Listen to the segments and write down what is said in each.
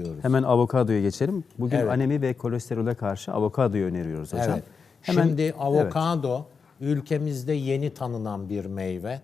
ediyoruz. Hemen avokadoya geçelim. Bugün Evet. anemi ve kolesterole karşı avokadoyu öneriyoruz hocam. Evet. Hemen, Şimdi Evet. avokado ülkemizde yeni tanınan bir meyve.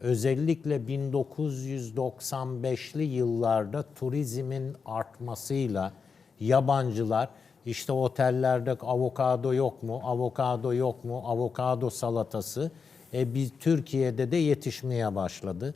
Özellikle 1995'li yıllarda turizmin artmasıyla yabancılar işte otellerde avokado yok mu, avokado yok mu, avokado salatası e, biz Türkiye'de de yetişmeye başladı.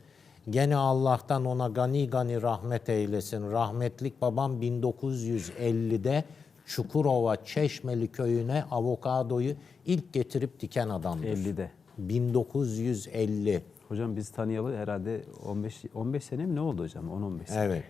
Gene Allah'tan ona gani gani rahmet eylesin. Rahmetlik babam 1950'de Çukurova Çeşmeli köyüne avokadoyu ilk getirip diken adamdır. 50'de. 1950. Hocam biz tanıyalı herhalde 15 15 sene mi ne oldu hocam? 10-15 sene. Evet.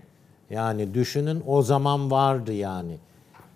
Yani düşünün o zaman vardı yani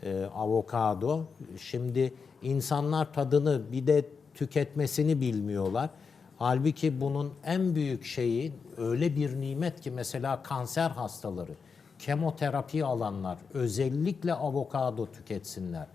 e, avokado. Şimdi insanlar tadını bir de tüketmesini bilmiyorlar. Halbuki bunun en büyük şeyi öyle bir nimet ki mesela kanser hastaları, kemoterapi alanlar özellikle avokado tüketsinler.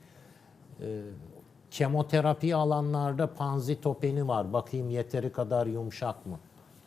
Kemoterapi alanlarda panzitopeni var. Bakayım yeteri kadar yumuşak mı?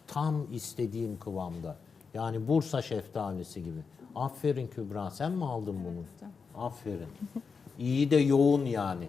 Tam istediğim kıvamda. Yani Bursa şeftalisi gibi. Aferin Kübra sen mi aldın bunu? Aferin. İyi de yoğun yani.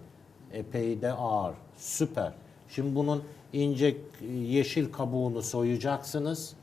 Epey de ağır. Süper. Şimdi bunun ince yeşil kabuğunu soyacaksınız.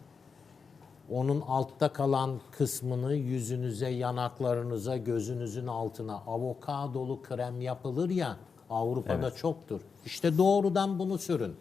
Onun altta kalan kısmını yüzünüze, yanaklarınıza, gözünüzün altına avokadolu krem yapılır ya Avrupa'da çoktur. İşte doğrudan bunu sürün.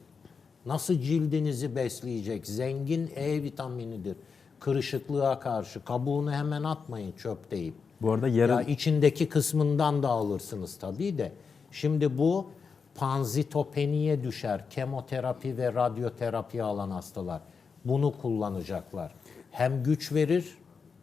Nasıl cildinizi besleyecek? Zengin E vitaminidir. Kırışıklığa karşı. Kabuğunu hemen atmayın çöp deyip. Bu arada yarın Ya içindeki kısmından da alırsınız tabii de. Şimdi bu panzitopeniye düşer. Kemoterapi ve radyoterapi alan hastalar. Bunu kullanacaklar. Hem güç verir,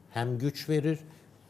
hem güç verir.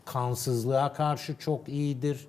Kansızlığa karşı çok iyidir.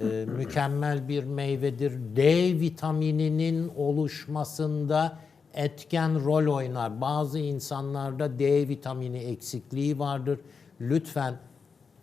Ee, mükemmel bir meyvedir. D vitamininin oluşmasında etken rol oynar. Bazı insanlarda D vitamini eksikliği vardır. Lütfen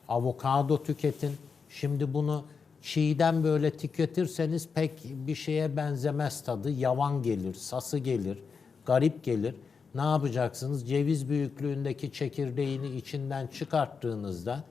avokado tüketin. Şimdi bunu çiğden böyle tüketirseniz pek bir şeye benzemez tadı. Yavan gelir, sası gelir, garip gelir. Ne yapacaksınız? Ceviz büyüklüğündeki çekirdeğini içinden çıkarttığınızda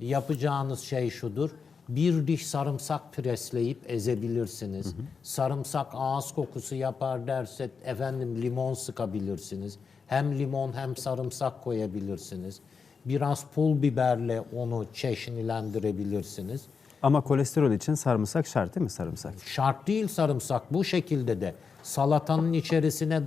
yapacağınız şey şudur. Bir diş sarımsak presleyip ezebilirsiniz. Sarımsak ağız kokusu yapar derse efendim limon sıkabilirsiniz. Hem limon hem sarımsak koyabilirsiniz. Biraz pul biberle onu çeşnilendirebilirsiniz. Ama kolesterol için sarımsak şart değil mi sarımsak? Şart değil sarımsak bu şekilde de salatanın içerisine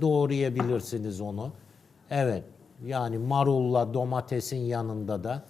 doğrayabilirsiniz onu. Evet. Yani marulla domatesin yanında da.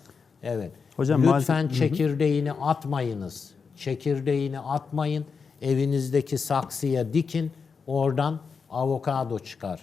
Evet. Hocam, Lütfen çekirdeğini atmayınız. Çekirdeğini atmayın. Evinizdeki saksıya dikin. Oradan avokado çıkar.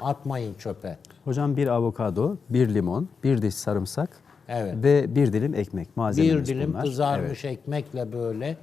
Atmayın çöpe. Hocam bir avokado, bir limon, bir diş sarımsak Evet. ve bir dilim ekmek Bir malzememiz dilim bunlar. kızarmış ekmekle böyle e,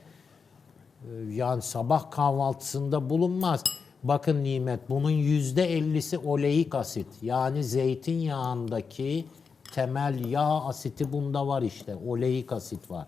yani sabah kahvaltısında bulunmaz. Bakın nimet bunun yüzde ellisi oleik asit. Yani zeytinyağındaki temel yağ asiti bunda var işte. Oleik asit var.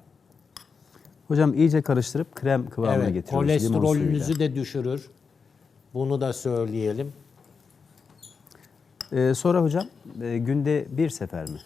Hocam iyice karıştırıp krem kıvamına Evet, getiriyoruz kolesterolünüzü de düşürür. Bunu da söyleyelim. Ee, sonra hocam e, günde bir sefer mi?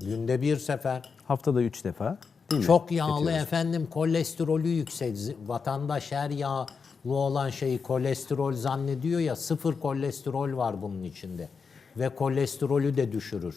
Günde bir sefer. Haftada üç defa değil mi? Çok yağlı Getiriyoruz. efendim kolesterolü yüksek. Vatandaş her yağlı olan şeyi kolesterol zannediyor ya sıfır kolesterol var bunun içinde. Ve kolesterolü de düşürür.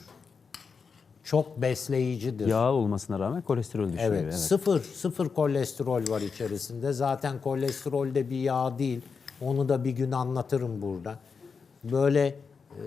Çok besleyicidir. Yağ olmasına rağmen kolesterol düşürüyor. evet, Evet. sıfır sıfır kolesterol var içerisinde. Zaten kolesterol de bir yağ değil. Onu da bir gün anlatırım burada. Böyle e,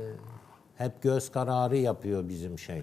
hep göz kararı yapıyor bizim şey.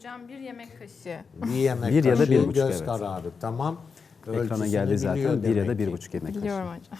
Hocam bir yemek kaşığı. Bir yemek Bir ya da kaşığı bir buçuk, göz evet. kararı. Tamam. Ekrana Ölçüsünü geldi biliyor zaten bir ya da demek bir ki. buçuk yemek kaşığı. Biliyorum hocam.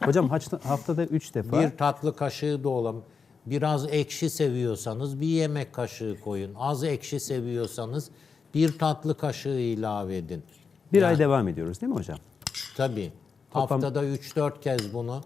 Hocam haftada üç defa. Bir tatlı kaşığı da olalım. Biraz ekşi seviyorsanız bir yemek kaşığı koyun. Az ekşi seviyorsanız bir tatlı kaşığı ilave edin. Bir ay devam ediyoruz değil mi hocam? Tabii. Toplam- Haftada 3-4 kez bunu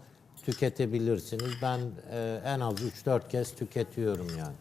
tüketebilirsiniz. Ben e, en az 3-4 kez tüketiyorum yani.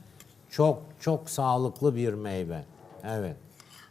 Çok çok sağlıklı bir meyve. Evet.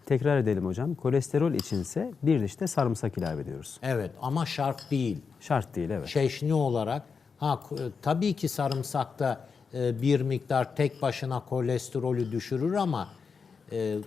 Tekrar edelim hocam. Kolesterol içinse bir diş de sarımsak ilave ediyoruz. Evet ama şart değil. Şart değil evet. çeşni olarak ha e, tabii ki sarımsakta e, bir miktar tek başına kolesterolü düşürür ama e,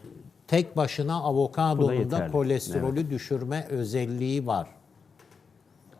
tek başına avokadonun da kolesterolü düşürme özelliği var.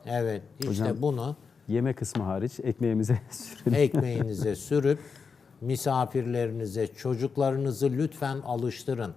Evet, işte Hocam- bunu Yeme kısmı hariç ekmeğimize sürelim. ekmeğinize sürüp misafirlerinize, çocuklarınızı lütfen alıştırın.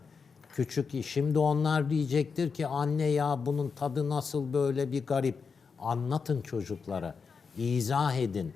Küçük şimdi onlar diyecektir ki anne ya bunun tadı nasıl böyle bir garip. Anlatın çocuklara. izah edin.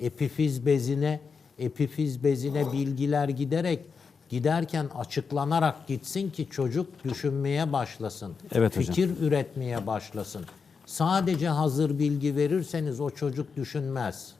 Epifiz bezine epifiz bezine bilgiler giderek giderken açıklanarak gitsin ki çocuk düşünmeye başlasın. Evet hocam. Fikir üretmeye başlasın. Sadece hazır bilgi verirseniz o çocuk düşünmez.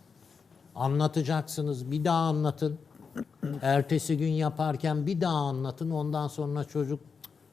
Anlatacaksınız, bir daha anlatın. Ertesi gün yaparken bir daha anlatın. Ondan sonra çocuk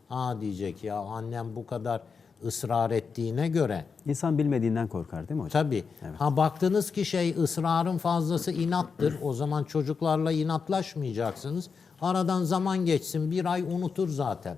ha diyecek ya annem bu kadar ısrar ettiğine göre. İnsan bilmediğinden korkar değil mi hocam? Tabii. Ha baktınız ki şey ısrarın fazlası inattır. O zaman çocuklarla inatlaşmayacaksınız. Aradan zaman geçsin. Bir ay unutur zaten.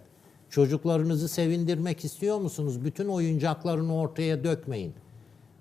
Çocuklarınızı sevindirmek istiyor musunuz? Bütün oyuncaklarını ortaya dökmeyin.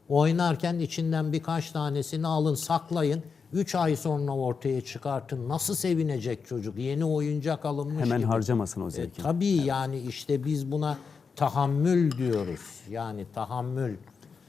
Oynarken içinden birkaç tanesini alın, saklayın. Üç ay sonra ortaya çıkartın. Nasıl sevinecek çocuk? Yeni oyuncak alınmış Hemen gibi. harcamasın o E, zevki. tabii yani işte biz buna tahammül diyoruz. Yani tahammül.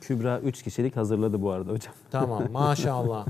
Kübra 3 kişilik hazırladı bu arada hocam. Tamam maşallah.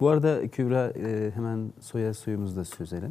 Bu arada Kübra e, hemen soya suyumuzu da süzelim.